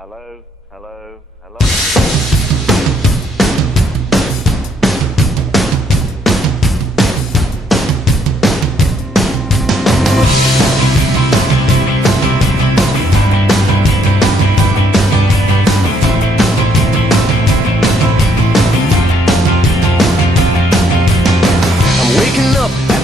hello, hello, hello.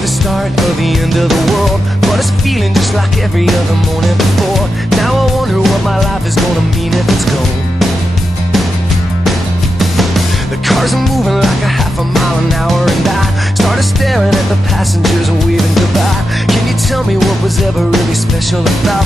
the start of the end of the world But it's feeling just like every other morning before special about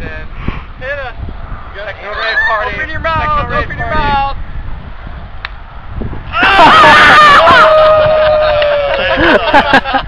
then hit us. Techno rave party. Open your mouth. Techno open your mouth. Ah!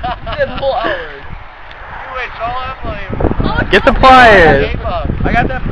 Get the pliers. I got that